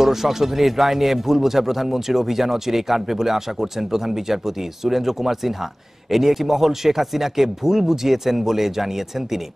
ষোড়শ সংশোধনীর রায় নিয়ে ভুল বোঝা প্রধানমন্ত্রীর অভিযান অচিরেই কাটবে বলে আশা করছেন প্রধান বিচারপতি সুরেন্দ্র কুমার সিনহা। এ নিয়ে একটি মহল শেখ হাসিনাকে ভুল বুঝিয়েছেন বলে জানিয়েছেন তিনি।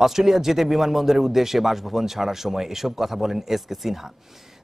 অস্ট্রেলিয়া যেতে বিমানবন্দরের উদ্দেশ্যে বাসভবন ছাড়ার সময় এসব কথা বলেন এস কে সিনহা।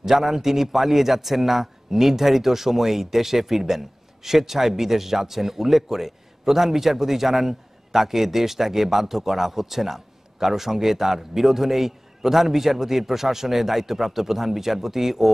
জানান, তিনি পালিয়ে যাচ্ছেন না, নির্ধারিত সময়েই দেশে ফিরবেন। স্বেচ্ছায় বিদেশ যাচ্ছেন, উল্লেখ করে প্রধান বিচারপতি জানান, তাকে দেশ ত্যাগে বাধ্য করা হচ্ছে না। কারও সঙ্গে তার বিরোধ নেই প্রধান বিচারপতির প্রশাসনে দায়িত্বপ্রাপ্ত প্রধান বিচারপতি ও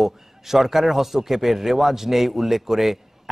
সরকারের হস্তক্ষেপের রেওয়াজ নেই উল্লেখ করে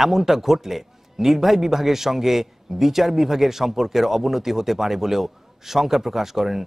এমনটা ঘটলে নির্বাহী বিভাগের সঙ্গে বিচার বিভাগের সম্পর্কের অবনতি হতে পারে বলেও শঙ্কা প্রকাশ করেন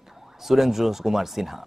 সুরেন্দ্র কুমার সিনহা।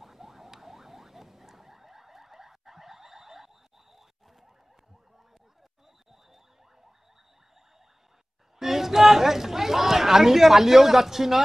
আমি পালিয়েও যাচ্ছি না।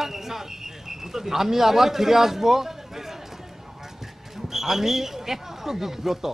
আমি আবার ফিরে আসব। আমি একটু বিব্রত।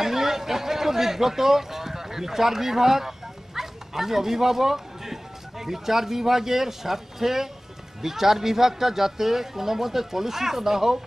আমি একটু বিব্রত, বিচার বিভাগ, আমি অভিভাবক, বিচার বিভাগের স্বার্থে বিচার বিভাগটা যাতে কোনো মতে কলুষিত না হোক,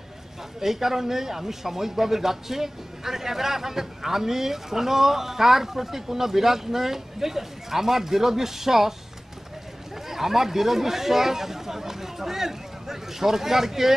এই কারণেই আমি সাময়িকভাবে যাচ্ছি। আমি কোনো, কার প্রতি কোনো বিরাগ নেই। আমার দৃঢ় বিশ্বাস, আমার দৃঢ় বিশ্বাস সরকারকে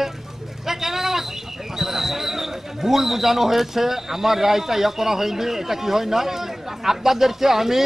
ভুল বোঝানো হয়েছে, আমার রায়টা ইয়া করা হয়নি, এটা কি হয় না? আপনাদেরকে আমি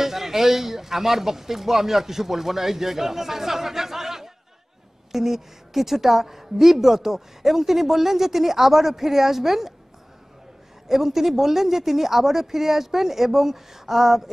এই, আমার বক্তব্য আমি আর কিছু বলব না, এই দিয়ে গেলাম। তিনি কিছুটা বিব্রত, এবং তিনি বললেন যে তিনি আবারও ফিরে আসবেন। এবং তিনি বললেন যে তিনি আবারও ফিরে আসবেন এবং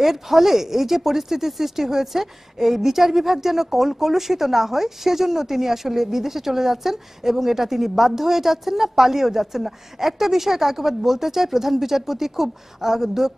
এর ফলে এই যে পরিস্থিতির সৃষ্টি হয়েছে এই বিচার বিভাগ যেন কল- কলুষিত না হয় সেজন্য তিনি আসলে বিদেশে চলে যাচ্ছেন এবং এটা তিনি বাধ্য হয়ে যাচ্ছেন না পালিয়েও যাচ্ছেন না। একটা বিষয় কাকুবাদ বলতে চাই প্রধান বিচারপতি খুব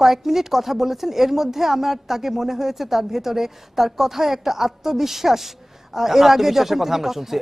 কয়েক মিনিট কথা বলেছেন এর মধ্যে আমার তাকে মনে হয়েছে তার ভেতরে তার কথায় একটা আত্মবিশ্বাস এর আগে যখন কথা আমরা শুনছি।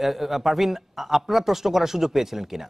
পারভিন আপনারা প্রশ্ন করার সুযোগ পেয়েছিলেন কিনা?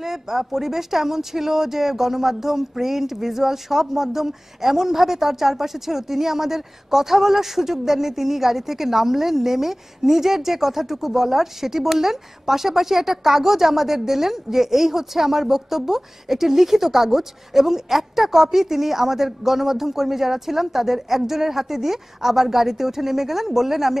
আসলে পরিবেশটা এমন ছিল যে গণমাধ্যম, প্রিন্ট, ভিজুয়াল সব মাধ্যম এমনভাবে তার চারপাশে ছিল। তিনি আমাদের কথা বলার সুযোগ দেননি। তিনি গাড়ি থেকে নামলেন, নেমে নিজের যে কথাটুকু বলার সেটি বললেন। পাশাপাশি একটা কাগজ আমাদের দিলেন যে এই হচ্ছে আমার বক্তব্য, একটি লিখিত কাগজ এবং একটা কপি তিনি আমাদের গণমাধ্যম কর্মী যারা ছিলাম তাদের একজনের হাতে দিয়ে আবার গাড়িতে উঠে নেমে গেলেন, বললেন, আমি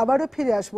আবারও ফিরে আসব।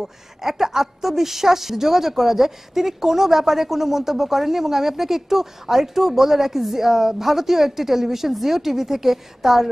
একটা আত্মবিশ্বাস যোগাযোগ করা যায়। তিনি কোনো ব্যাপারে কোনো মন্তব্য করেননি এবং আমি আপনাকে একটু, আরেকটু বলে রাখি ভারতীয় একটি টেলিভিশন, জিও টিভি থেকে তার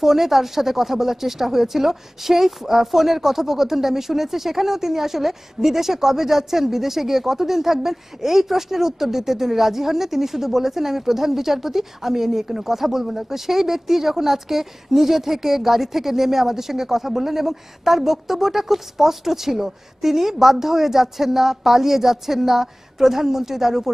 ফোনে তার সাথে কথা বলার চেষ্টা হয়েছিল। সেই ফোনের কথোপকথনটা আমি শুনেছি। সেখানেও তিনি আসলে বিদেশে কবে যাচ্ছেন, বিদেশে গিয়ে কতদিন থাকবেন, এই প্রশ্নের উত্তর দিতে তিনি রাজি হননি। তিনি শুধু বলেছেন, আমি প্রধান বিচারপতি, আমি এ নিয়ে কোনো কথা বলব না। সেই ব্যক্তি যখন আজকে নিজে থেকে, গাড়ি থেকে নেমে আমাদের সঙ্গে কথা বললেন এবং তার বক্তব্যটা খুব স্পষ্ট ছিল, তিনি বাধ্য হয়ে যাচ্ছেন না, পালিয়ে যাচ্ছেন না। প্রধানমন্ত্রী তার উপর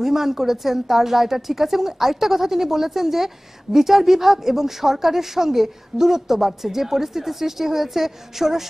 অভিমান করেছেন, তার রায়টা ঠিক আছে। এবং আরেকটা কথা তিনি বলেছেন যে, বিচার বিভাগ এবং সরকারের সঙ্গে দূরত্ব বাড়ছে। যে পরিস্থিতি সৃষ্টি হয়েছে, ষোড়শ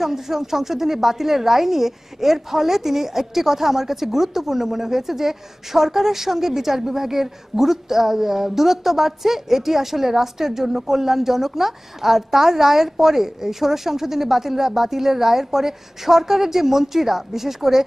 সংশোধনী বাতিলের রায় নিয়ে, এর ফলে তিনি একটি কথা আমার কাছে গুরুত্বপূর্ণ মনে হয়েছে যে, সরকারের সঙ্গে বিচার বিভাগের গুরুত্ব দূরত্ব বাড়ছে। এটি আসলে রাষ্ট্রের জন্য কল্যাণজনক না। আর তার রায়ের পরে ষোড়শ সংশোধনী বাতিল, বাতিলের রায়ের পরে সরকারের যে মন্ত্রীরা, বিশেষ করে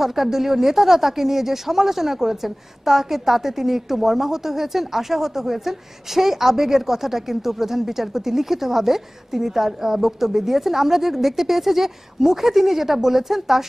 সরকার দলীয় নেতারা তাকে নিয়ে যে সমালোচনা করেছেন। তাকে, তাতে তিনি একটু মর্মাহত হয়েছেন, আশাহত হয়েছেন। সেই আবেগের কথাটা কিন্তু প্রধান বিচারপতি লিখিতভাবে তিনি তার বক্তব্যে দিয়েছেন। আমরা দেখতে পেয়েছি যে মুখে তিনি যেটা বলেছেন, তার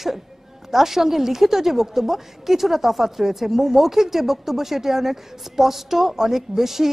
তার সঙ্গে লিখিত যে বক্তব্য, কিছুটা তফাৎ রয়েছে। মৌখিক যে বক্তব্য, সেটি অনেক স্পষ্ট, অনেক বেশি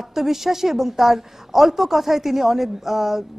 আত্মবিশ্বাসী এবং তার অল্প কথায় তিনি অনেক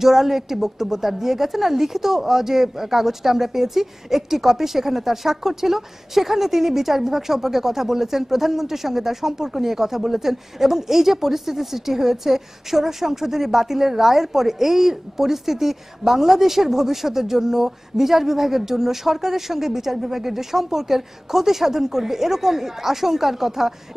জোরালো একটি বক্তব্য তার দিয়ে গেছেন। আর লিখিত যে কাগজটা আমরা পেয়েছি একটি কপি সেখানে তার স্বাক্ষর ছিল। সেখানে তিনি বিচার বিভাগ সম্পর্কে কথা বলেছেন প্রধানমন্ত্রীর সঙ্গে তার সম্পর্ক নিয়ে কথা বলেছেন এবং এই যে পরিস্থিতি সৃষ্টি হয়েছে ষোড়শ সংশোধনী বাতিলের রায়ের পরে এই পরিস্থিতি বাংলাদেশের ভবিষ্যতের জন্য বিচার বিভাগের জন্য সরকারের সঙ্গে বিচার বিভাগের যে সম্পর্কের ক্ষতি সাধন করবে এরকম আশঙ্কার কথা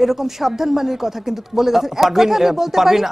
এরকম সাবধানবাণীর কথা কিন্তু বলে গেছেন।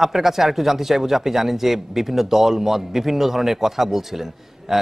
আপনার কাছে আরেকটু জানতে চাইব যে আপনি জানেন যে বিভিন্ন দল, মত বিভিন্ন ধরনের কথা বলছিলেন।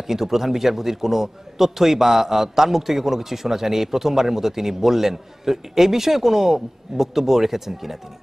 কিন্তু প্রধান বিচারপতির কোনো তথ্যই বা তার মুখ থেকে কোনো কিছু শোনা যায়নি। এই প্রথমবারের মতো তিনি বললেন। তো এই বিষয়ে কোনো বক্তব্য রেখেছেন কিনা তিনি?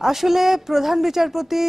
আসলে প্রধান বিচারপতি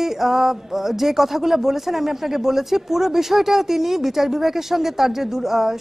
যে কথাগুলো বলেছেন, আমি আপনাকে বলেছি, পুরো বিষয়টা তিনি বিচার বিভাগের সঙ্গে তার যে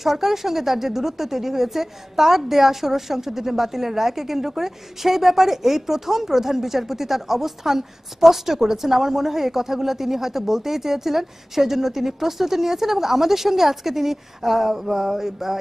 সরকারের সঙ্গে তার যে দূরত্ব তৈরি হয়েছে, তার দেয়া ষোড়শ সংশোধনী বাতিলের রায়কে কেন্দ্র করে, সেই ব্যাপারে এই প্রথম প্রধান বিচারপতি তার অবস্থান স্পষ্ট করেছেন। আমার মনে হয় এই কথাগুলো তিনি হয়তো বলতেই চেয়েছিলেন, সেজন্য তিনি প্রস্তুতি নিয়েছেন এবং আমাদের সঙ্গে আজকে তিনি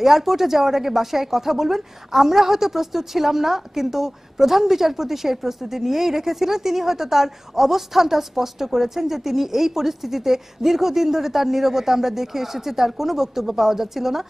এয়ারপোর্টে যাওয়ার আগে বাসায় কথা বলবেন। আমরা হয়তো প্রস্তুত ছিলাম না, কিন্তু প্রধান বিচারপতি সেই প্রস্তুতি নিয়েই রেখেছিলেন। তিনি হয়তো তার অবস্থানটা স্পষ্ট করেছেন যে তিনি এই পরিস্থিতিতে দীর্ঘদিন ধরে তার নীরবতা আমরা দেখে এসেছি তার কোনো বক্তব্য পাওয়া যাচ্ছিল না।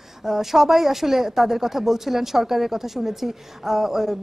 সবাই আসলে তাদের কথা বলছিলেন সরকারের কথা শুনেছি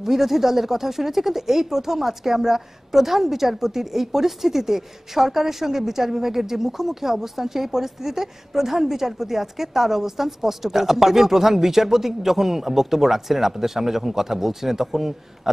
বিরোধী দলের কথা শুনেছি কিন্তু এই প্রথম আজকে আমরা প্রধান বিচারপতির এই পরিস্থিতিতে সরকারের সঙ্গে বিচার বিভাগের যে মুখোমুখি অবস্থান সেই পরিস্থিতিতে প্রধান বিচারপতি আজকে তার অবস্থান স্পষ্ট করেছেন। পারভিন প্রধান বিচারপতি যখন বক্তব্য রাখছিলেন আপনাদের সামনে যখন কথা বলছিলেন তখন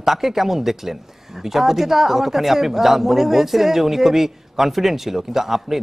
তাকে কেমন দেখলেন? বিচারপতি আমার কাছে, আপনি বলছিলেন যে উনি কবি খুবই কনফিডেন্ট ছিল, কিন্তু আপনি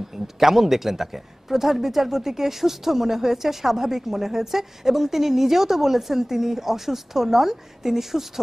কেমন দেখলেন তাকে? প্রধান বিচারপতিকে সুস্থ মনে হয়েছে, স্বাভাবিক মনে হয়েছে, এবং তিনি নিজেও তো বলেছেন তিনি অসুস্থ নন, তিনি সুস্থ।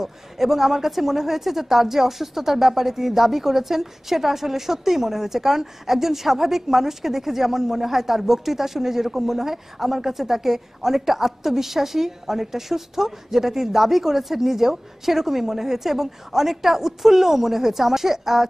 এবং আমার কাছে মনে হয়েছে যে তার যে অসুস্থতার ব্যাপারে তিনি দাবি করেছেন, সেটা আসলে সত্যিই মনে হয়েছে। কারণ একজন স্বাভাবিক মানুষকে দেখে যেমন মনে হয়, তার বক্তৃতা শুনে যেরকম মনে হয়, আমার কাছে তাকে অনেকটা আত্মবিশ্বাসী, অনেকটা সুস্থ, যেটা তিনি দাবি করেছেন নিজেও, সেরকমই মনে হয়েছে। এবং অনেকটা উৎফুল্লও মনে হয়েছে। আমার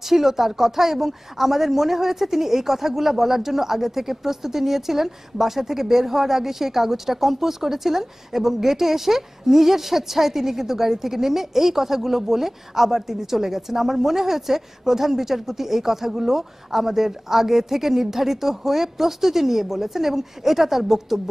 ছিল তার কথা, এবং আমাদের মনে হয়েছে তিনি এই কথাগুলো বলার জন্য আগে থেকে প্রস্তুতি নিয়েছিলেন বাসা থেকে বের হওয়ার আগে সেই কাগজটা কম্পোজ করেছিলেন এবং গেটে এসে নিজের স্বেচ্ছায় তিনি কিন্তু গাড়ি থেকে নেমে এই কথাগুলো বলে আবার তিনি চলে গেছেন। আমার মনে হয়েছে প্রধান বিচারপতি এই কথাগুলো আমাদের আগে থেকে নির্ধারিত হয়ে প্রস্তুতি নিয়ে বলেছেন এবং এটা তার বক্তব্য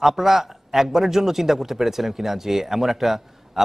আপনারা একবারের জন্য চিন্তা করতে পেরেছিলেন কিনা যে এমন একটা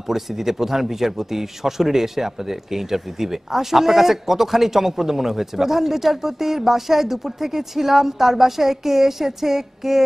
পরিস্থিতিতে প্রধান বিচারপতি সশরীরে এসে আপনাদেরকে ইন্টারভিউ দিবে। আপনার কাছে কতখানি চমকপ্রদ মনে হয়েছে প্রধান বিচারপতির বাসায় দুপুর থেকে ছিলাম তার বাসায় কে এসেছে কে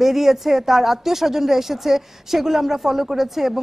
বেরিয়েছে তার আত্মীয় স্বজনরা এসেছে সেগুলো আমরা ফলো করেছি এবং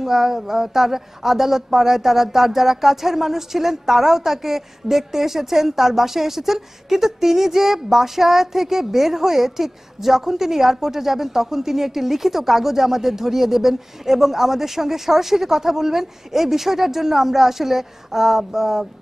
তার আদালত পাড়ায় তারা তার যারা কাছের মানুষ ছিলেন তারাও তাকে দেখতে এসেছেন তার বাসায় এসেছেন। কিন্তু তিনি যে বাসা থেকে বের হয়ে ঠিক যখন তিনি এয়ারপোর্টে যাবেন তখন তিনি একটি লিখিত কাগজ আমাদের ধরিয়ে দেবেন এবং আমাদের সঙ্গে সরাসরি কথা বলবেন। এই বিষয়টার জন্য আমরা আসলে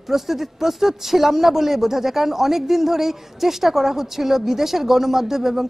প্রস্তুতি, প্রস্তুত ছিলাম না বলে বোঝা যায়। কারণ অনেক দিন ধরেই চেষ্টা করা হচ্ছিল বিদেশের গণমাধ্যম এবং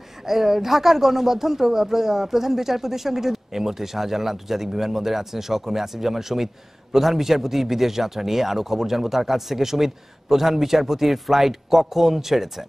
ঢাকার গণমাধ্যম প্র- প্র- প্রধান বিচারপতির সঙ্গে যদি এই মুহূর্তে শাহজালাল আন্তর্জাতিক বিমানবন্দরে আছেন সহকর্মী আসিফ জামান সুমিত, প্রধান বিচারপতি বিদেশ যাত্রা নিয়ে আরও খবর জানব। তার কাছ থেকে সুমিত, প্রধান বিচারপতির ফ্লাইট কখন ছেড়েছে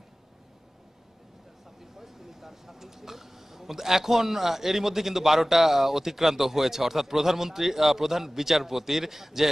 কিন্তু এখন এরই মধ্যে কিন্তু বারোটা অতিক্রান্ত হয়েছে। অর্থাৎ প্রধানমন্ত্রী প্রধান বিচারপতির যে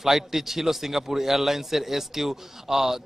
ফ্লাইটটি ছিল সিঙ্গাপুর এয়ারলাইন্সের এস কিউ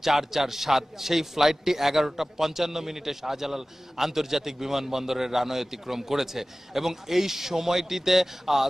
চার চার সাত, সেই ফ্লাইটটি এগারোটা পঞ্চান্ন মিনিটে শাহজালাল আন্তর্জাতিক বিমানবন্দরের রানওয়ে অতিক্রম করেছে। এবং এই সময়টিতে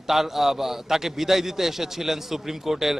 তার তাকে বিদায় দিতে এসেছিলেন সুপ্রিম কোর্টের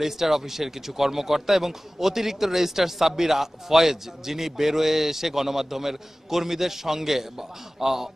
রেজিস্টার অফিসের কিছু কর্মকর্তা এবং অতিরিক্ত রেজিস্ট্রার সাব্বির ফয়েজ, যিনি বেরোয়ে এসে গণমাধ্যমের কর্মীদের সঙ্গে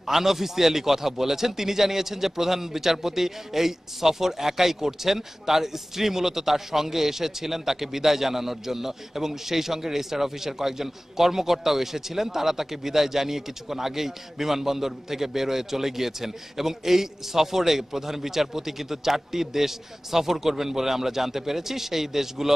আনঅফিসিয়ালি কথা বলেছেন। তিনি জানিয়েছেন যে প্রধান বিচারপতি এই সফর একাই করছেন। তার স্ত্রী মূলত তার সঙ্গে এসেছিলেন তাকে বিদায় জানানোর জন্য এবং সেই সঙ্গে রেজিস্টার অফিসের কয়েকজন কর্মকর্তাও এসেছিলেন। তারা তাকে বিদায় জানিয়ে কিছুক্ষণ আগেই বিমানবন্দর থেকে বেরোয় চলে গিয়েছেন। এবং এই সফরে প্রধান বিচারপতি কিন্তু চারটি দেশ সফর করবেন বলে আমরা জানতে পেরেছি। সেই দেশগুলো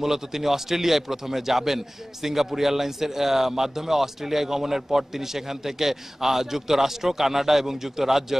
মূলত তিনি অস্ট্রেলিয়ায় প্রথমে যাবেন। সিঙ্গাপুর এয়ারলাইন্সের মাধ্যমে অস্ট্রেলিয়ায় গমনের পর তিনি সেখান থেকে আহ, যুক্তরাষ্ট্র, কানাডা এবং যুক্তরাজ্য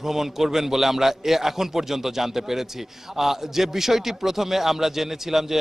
ভ্রমণ করবেন বলে আমরা এখন পর্যন্ত জানতে পেরেছি। যে বিষয়টি প্রথমে আমরা জেনেছিলাম যে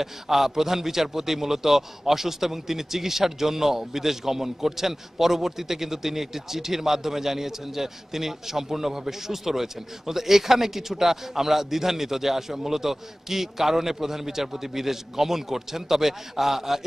প্রধান বিচারপতি মূলত অসুস্থ এবং তিনি চিকিৎসার জন্য বিদেশ গমন করছেন। পরবর্তীতে কিন্তু তিনি একটি চিঠির মাধ্যমে জানিয়েছেন যে, তিনি সম্পূর্ণভাবে সুস্থ রয়েছেন। মূলত এখানে কিছুটা আমরা দ্বিধান্বিত যে আসলে মূলত কি কারণে প্রধান বিচারপতি বিদেশ গমন করছেন। তবে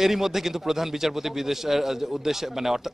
এরই মধ্যে কিন্তু প্রধান বিচারপতি বিদেশের উদ্দেশ্যে মানে অর্থাৎ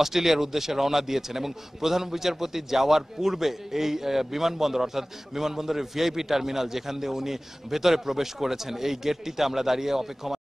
অস্ট্রেলিয়ার উদ্দেশ্যে রওনা দিয়েছেন এবং প্রধান বিচারপতি যাওয়ার পূর্বে এই বিমানবন্দর, অর্থাৎ বিমানবন্দরের ভিআইপি টার্মিনাল যেখান দিয়ে উনি ভেতরে প্রবেশ করেছেন, এই গেটটিতে আমরা দাঁড়িয়ে অপেক্ষমান